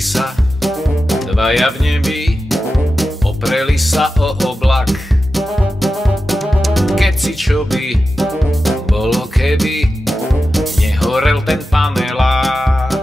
sa dvaja v nebi, opreli sa o oblak. Keď si čo by bolo keby, nehorel ten panelák.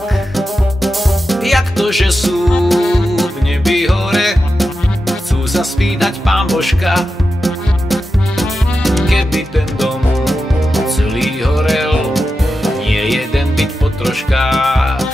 Jak to, že sú v nebi hore, chcú sa spýtať pán Božka, keby ten dom celý horel, nie jeden byt po troškách.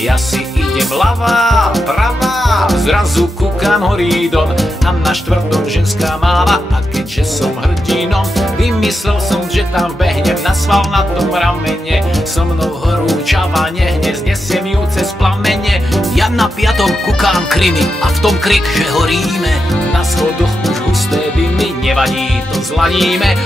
Ja si idem ľavá, pravá, zrazu kúkam horí dom a na štvrtom ženská máva a keďže som hrdinom, vymyslel som, že tam behnem na sval na tom ramene, so mnou horúčava nehne, znesiem ju cez plamene. Ja na piatom kúkam krymy a v tom krik, že horíme, na schodoch už husté dymy, nevadí, zlaníme,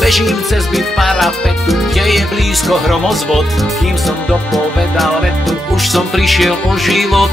bežím cez byt parapetu, kde je blízko hromozvod, kým som dopovedal vetu, už som prišiel o život.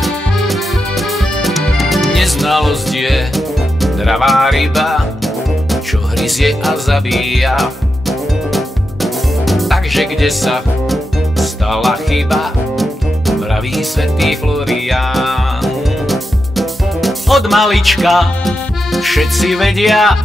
Neznalosť je dravá ryba, čo hryzie a zabíja. Takže kde sa stala chyba, vraví svetý Florián. Od malička všetci vedia,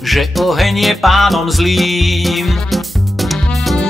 že oheň je pánom zlým.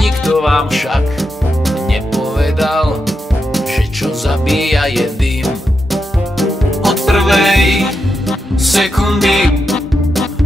Nikto vám však nepovedal, že čo zabíja je dym. Od prvej sekundy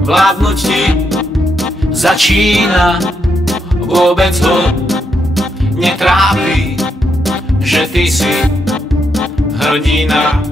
vládnuť ti začína vôbec ho netrápi, že ty si hrdina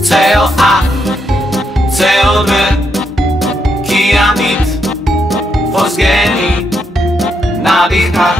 CO2, fosgény, nádycha,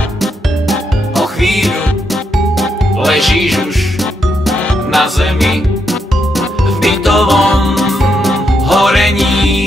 o chvíľu ležíš už na zemi v bytovom horení.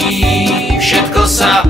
Všetko sa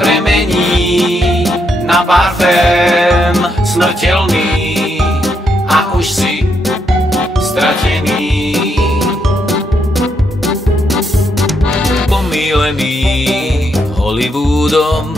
premení na parfém smrteľný a už si Hollywoodom,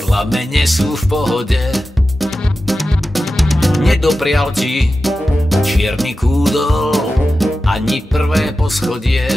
plamene sú v pohode. Nedoprial ti čierny kúdol, ani prvé poschodie.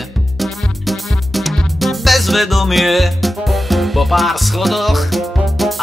Bezvedomie po pár schodoch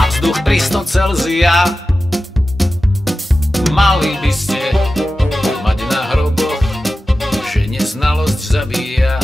a vzduch 300 Celzia. Mali by ste mať na hroboch, že neznalosť zabíja.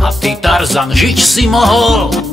A ty Tarzan žiť si mohol,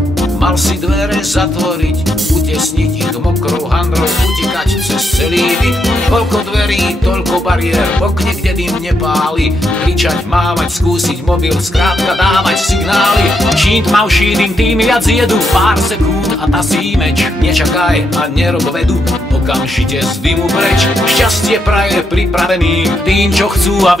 mal si dvere zatvoriť, utesniť ich mokrou handrou, utekať cez celý byt. Koľko dverí, toľko bariér, okne, kde dým nepáli, kričať, mávať, skúsiť mobil, skrátka dávať signály. Čím tmavší dým, tým viac jedu, pár sekúnd a tá si meč. Nečakaj a nerob vedu, okamžite z dymu preč. Šťastie praje pripraveným, tým, čo chcú a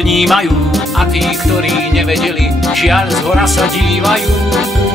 vnímajú. A tí, ktorí nevedeli, žiaľ z hora sa dívajú.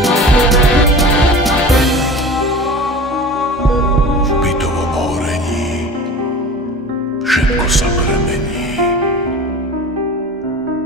ako sa premení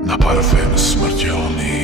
na parfém smrteľný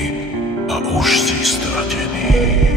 a už si stratený.